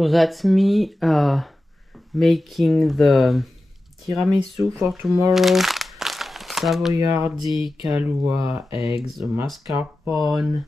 So that's me uh, making the tiramisu for tomorrow. Savoiardi, Kahlua, eggs, mascarpone,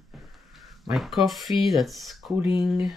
my coffee that's cooling,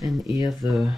and here the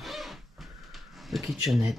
the KitchenAid.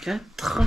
Quatre.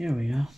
Here we are.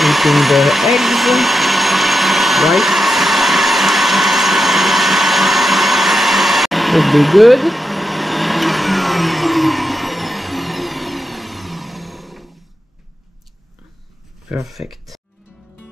Eating the eggs, right? Would be good. Perfect.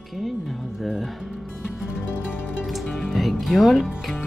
Okay, now the egg yolk.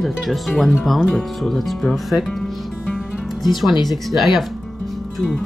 That's just one so that's perfect this one is i have two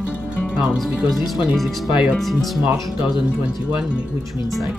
pounds because this one is expired since march 2021 which means like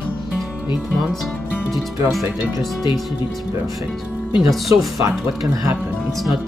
eight months but it's perfect i just tasted it. it's perfect i mean that's so fat what can happen it's not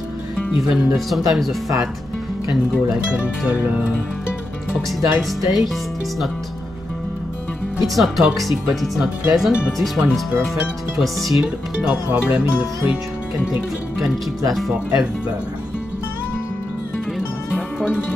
even the, sometimes the fat can go like a little uh, oxidized taste it's not it's not toxic, but it's not pleasant. But this one is perfect. It was sealed, no problem in the fridge. Can take, can keep that forever. Okay.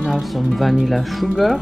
Now some vanilla sugar.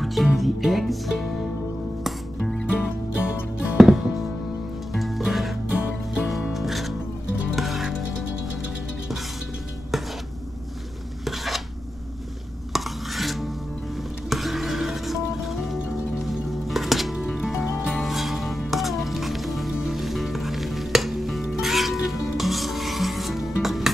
Put in the eggs.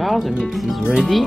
The mix is ready.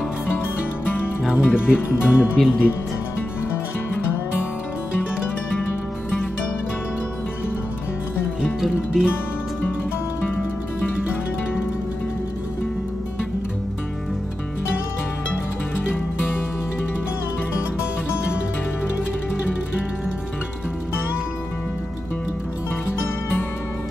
Now I'm gonna build, gonna build it.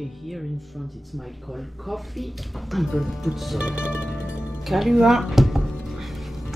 Okay, here in front it's my cold coffee. I'm gonna put some Kahlua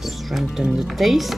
to strengthen the taste.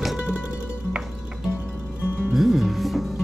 Mmm.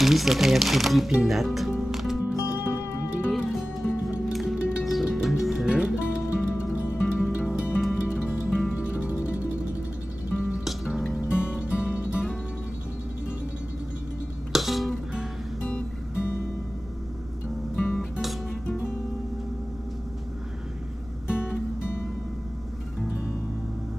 Cookies that I have to dip in that.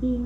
Bit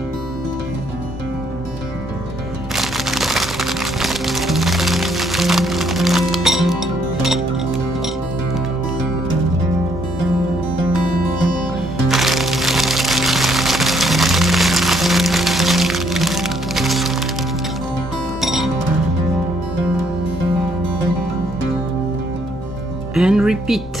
and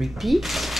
Repeat.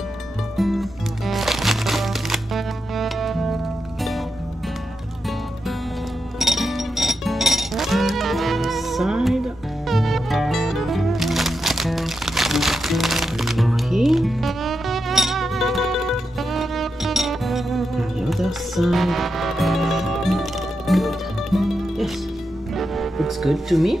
To me.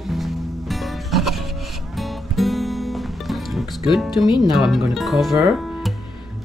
Looks good to me. Now I'm gonna cover.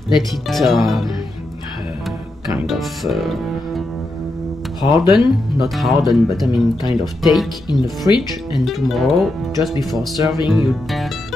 Let it um, uh, kind of uh, harden, not harden, but I mean kind of take in the fridge. And tomorrow, just before serving, you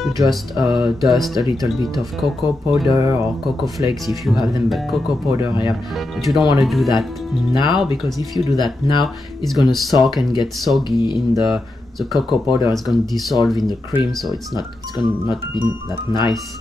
you just uh, dust a little bit of cocoa powder or cocoa flakes if you have them. But cocoa powder I have, but you don't want to do that now because if you do that now, it's gonna soak and get soggy in the the cocoa powder is gonna dissolve in the cream, so it's not it's gonna not be that nice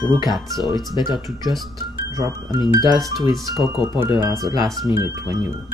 to look at. So it's better to just drop, I mean, dust with cocoa powder at the last minute when you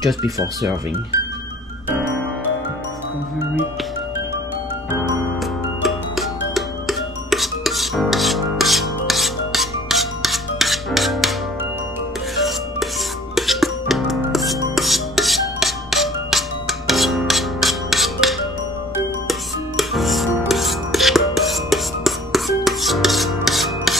just before serving.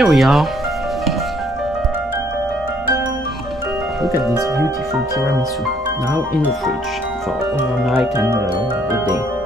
Here we are. Look at this beautiful tiramisu. Now in the fridge for overnight and uh, the day.